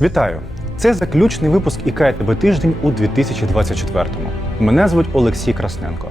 Вітаю! Це заключний випуск ІК тебе тиждень у 2024-му. Мене звуть Олексій Красненко.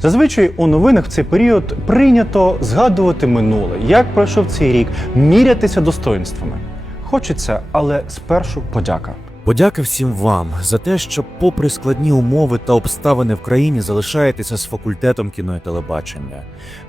Зазвичай у новинах в цей період прийнято згадувати минуле, як пройшов цей рік, мірятися достоинствами. Хочеться, але спершу подяка. Подяка всім вам за те, що, попри складні умови та обставини в країні, залишаєтеся з факультетом кіно і телебачення.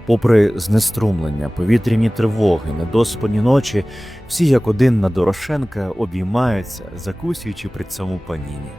Попри знеструмлення, повітряні тривоги, недоспані ночі, всі як один на Дорошенка обіймаються, закусуючи при цьому паніні.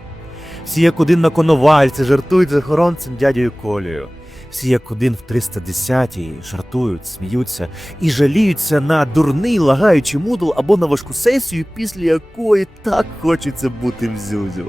Всі як один на коновальці жартують з охоронцем дядею Колею. Всі як один в 310-й жартують, сміються і жаліються на дурний лагаючий мудл або на важку сесію, після якої так хочеться бути в зюзю.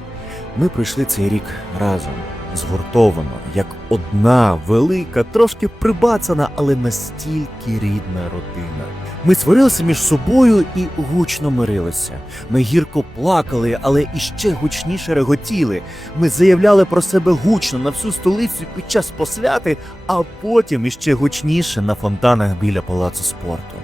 Ми пройшли цей рік разом, згуртовано, як одна велика, трошки прибацана, але настільки рідна родина. Ми сварилися між собою і гучно мирилися. Ми гірко плакали, але іще гучніше реготіли. Ми заявляли про себе гучно на всю столицю під час посвяти, а потім іще гучніше на фонтанах біля палацу спорту.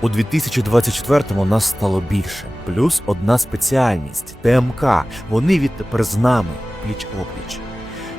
У 2024-му нас стало більше, плюс одна спеціальність ТМК. Вони відтепер з нами пліч опліч.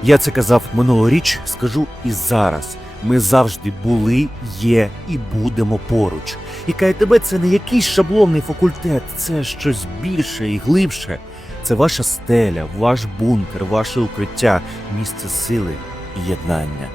Я це казав минулоріч, скажу і зараз. Ми завжди були, є і будемо поруч. І КТБ це не якийсь шаблонний факультет, це щось більше і глибше. Це ваша стеля, ваш бункер, ваше укриття, місце сили і єднання.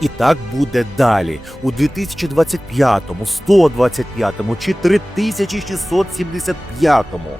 І так буде далі у 2025-му, 125-му чи 3675-му.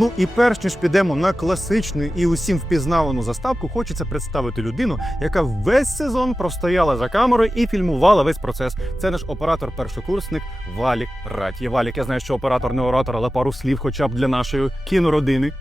Ну і перш ніж підемо на класичну і усім впізнавану заставку, хочеться представити людину, яка весь сезон простояла за камерою і фільмувала весь процес. Це наш оператор-першокурсник Валік Ратє. Валік, я знаю, що оператор не оратор, але пару слів, хоча б для нашої кінородини.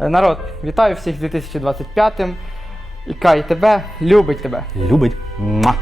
Е, Народ, вітаю всіх з 2025-м. І Кай тебе любить тебе. Любить ма.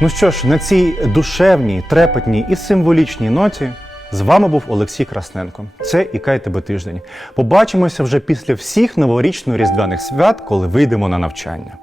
Ну що ж, на цій душевній, трепетній і символічній ноті з вами був Олексій Красненко. Це ІК ТБ тиждень. Побачимося вже після всіх новорічно-різдвяних свят, коли вийдемо на навчання.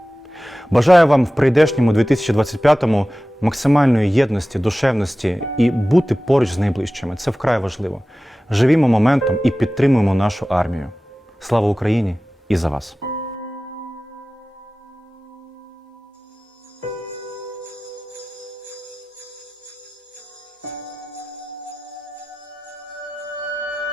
Бажаю вам в прийдешньому 2025-му максимальної єдності, душевності і бути поруч з найближчими. Це вкрай важливо. Живімо моментом і підтримуємо нашу армію. Слава Україні і за вас!